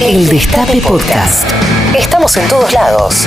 El Destape Podcast. Estamos en todos lados.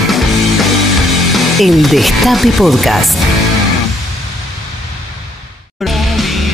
El Destape Podcast.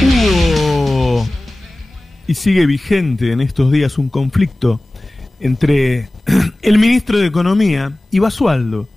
Hubo y sigue vigente en estos días un conflicto entre el ministro de Economía y Basualdo,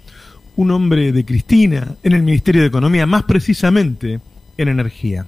un hombre de Cristina en el Ministerio de Economía, más precisamente en energía.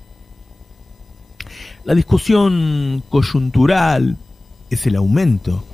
La discusión coyuntural es el aumento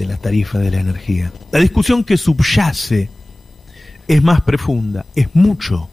de la tarifa de la energía. La discusión que subyace es más profunda, es mucho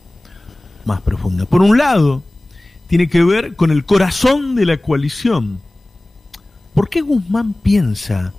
más profunda. Por un lado, tiene que ver con el corazón de la coalición. ¿Por qué Guzmán piensa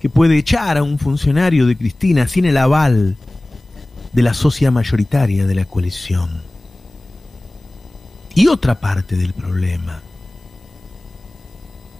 que puede echar a un funcionario de Cristina sin el aval de la sociedad mayoritaria de la coalición? Y otra parte del problema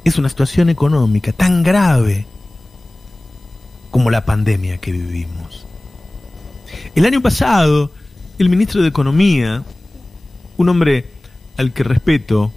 es una situación económica tan grave como la pandemia que vivimos. El año pasado, el ministro de Economía, un hombre al que respeto,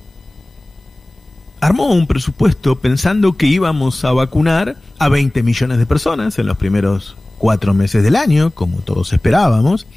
armó un presupuesto pensando que íbamos a vacunar a 20 millones de personas en los primeros cuatro meses del año, como todos esperábamos,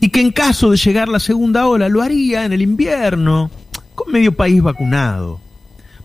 y que en caso de llegar la segunda ola lo haría en el invierno, con medio país vacunado.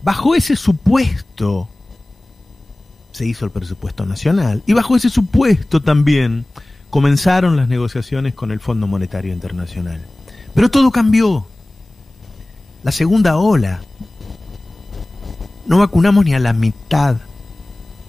Bajo ese supuesto se hizo el presupuesto nacional y bajo ese supuesto también comenzaron las negociaciones con el Fondo Monetario Internacional. Pero todo cambió. La segunda ola. No vacunamos ni a la mitad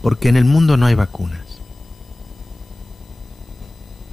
porque en el mundo no hay vacunas.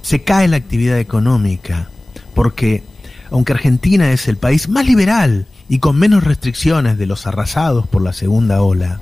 Se cae la actividad económica porque aunque Argentina es el país más liberal y con menos restricciones de los arrasados por la segunda ola,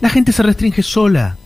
la gente se restringe sola,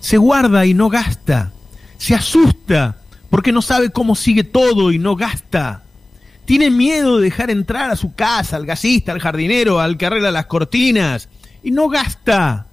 se guarda y no gasta, se asusta porque no sabe cómo sigue todo y no gasta. Tiene miedo de dejar entrar a su casa al gasista, al jardinero, al que arregla las cortinas y no gasta.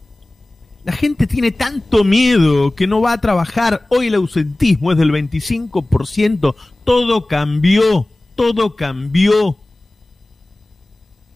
La gente tiene tanto miedo que no va a trabajar. Hoy el ausentismo es del 25%. Todo cambió, todo cambió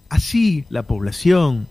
así la población,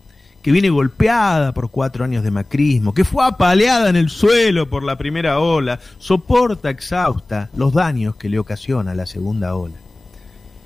que viene golpeada por cuatro años de macrismo, que fue apaleada en el suelo por la primera ola, soporta exhausta los daños que le ocasiona la segunda ola.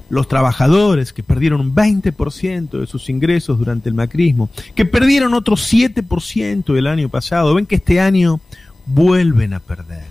Los trabajadores que perdieron un 20% de sus ingresos durante el macrismo, que perdieron otro 7% el año pasado, ven que este año vuelven a perder.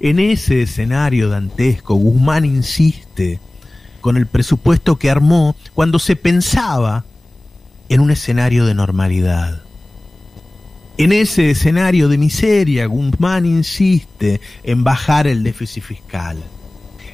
En ese escenario dantesco, Guzmán insiste con el presupuesto que armó cuando se pensaba en un escenario de normalidad. En ese escenario de miseria, Guzmán insiste en bajar el déficit fiscal.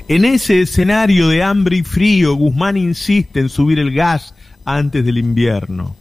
En ese escenario de hambre y frío, Guzmán insiste en subir el gas antes del invierno.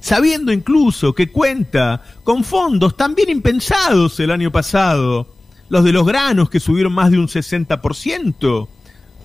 Sabiendo incluso que cuenta con fondos también impensados el año pasado, los de los granos que subieron más de un 60%,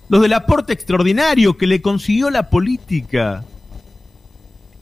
los del aporte extraordinario que le consiguió la política.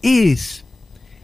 Es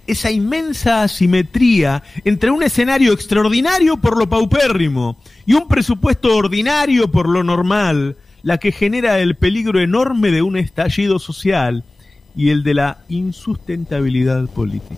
esa inmensa asimetría entre un escenario extraordinario por lo paupérrimo y un presupuesto ordinario por lo normal, la que genera el peligro enorme de un estallido social y el de la insustentabilidad política.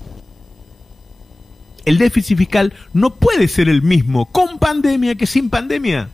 El déficit fiscal no puede ser el mismo con pandemia que sin pandemia.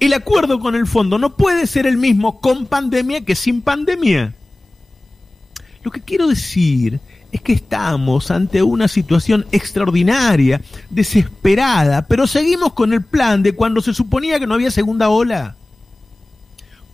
El acuerdo con el fondo no puede ser el mismo con pandemia que sin pandemia. Lo que quiero decir es que estamos ante una situación extraordinaria, desesperada, pero seguimos con el plan de cuando se suponía que no había segunda ola.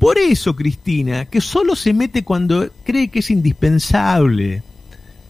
Por eso, Cristina, que solo se mete cuando cree que es indispensable,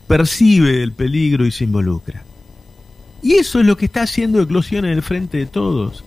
percibe el peligro y se involucra. Y eso es lo que está haciendo eclosión en el frente de todos.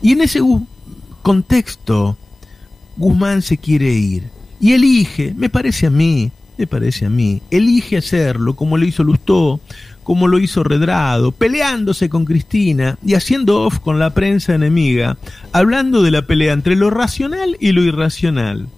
Y en ese contexto, Guzmán se quiere ir. Y elige, me parece a mí, me parece a mí, elige hacerlo como lo hizo Lustó, como lo hizo Redrado, peleándose con Cristina y haciendo off con la prensa enemiga, hablando de la pelea entre lo racional y lo irracional.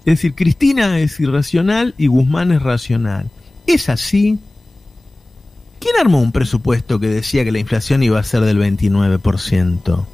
Es decir, Cristina es irracional y Guzmán es racional. ¿Es así? ¿Quién armó un presupuesto que decía que la inflación iba a ser del 29%?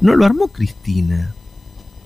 No lo armó Cristina.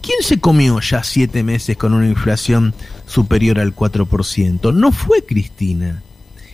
¿Quién se comió ya siete meses con una inflación superior al 4%? No fue Cristina.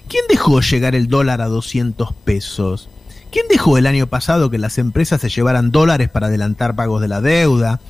¿Quién dejó llegar el dólar a 200 pesos? ¿Quién dejó el año pasado que las empresas se llevaran dólares para adelantar pagos de la deuda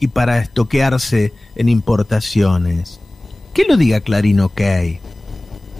y para estoquearse en importaciones? Que lo diga Clarín, ok.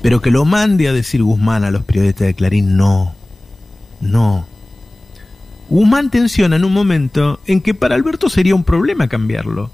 Pero que lo mande a decir Guzmán a los periodistas de Clarín, no. No. Guzmán tensiona en un momento en que para Alberto sería un problema cambiarlo.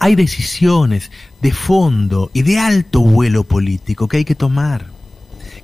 Hay decisiones de fondo y de alto vuelo político que hay que tomar,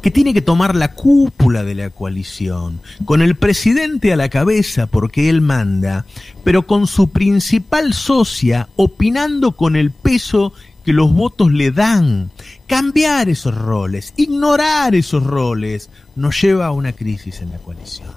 que tiene que tomar la cúpula de la coalición, con el presidente a la cabeza porque él manda, pero con su principal socia opinando con el peso que los votos le dan. Cambiar esos roles, ignorar esos roles, nos lleva a una crisis en la coalición.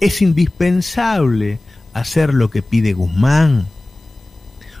Es indispensable hacer lo que pide Guzmán.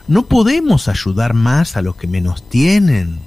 No podemos ayudar más a los que menos tienen.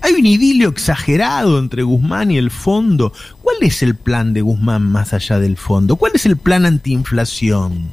Hay un idilio exagerado entre Guzmán y el fondo. ¿Cuál es el plan de Guzmán más allá del fondo? ¿Cuál es el plan antiinflación?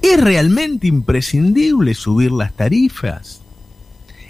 ¿Es realmente imprescindible subir las tarifas?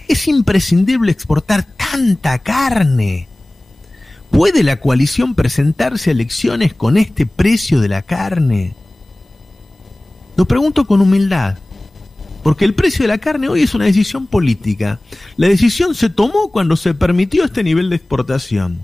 ¿Es imprescindible exportar tanta carne? ¿Puede la coalición presentarse a elecciones con este precio de la carne? Lo pregunto con humildad, porque el precio de la carne hoy es una decisión política. La decisión se tomó cuando se permitió este nivel de exportación.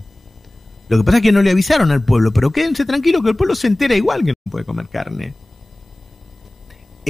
Lo que pasa es que no le avisaron al pueblo, pero quédense tranquilos que el pueblo se entera igual que no puede comer carne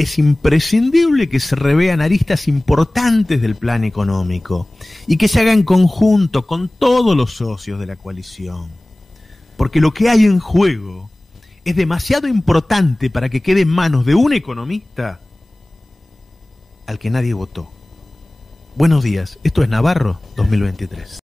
es imprescindible que se revean aristas importantes del plan económico y que se haga en conjunto con todos los socios de la coalición. Porque lo que hay en juego es demasiado importante para que quede en manos de un economista al que nadie votó. Buenos días, esto es Navarro 2023.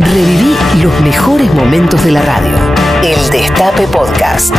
Reviví los mejores momentos de la radio. El Destape Podcast.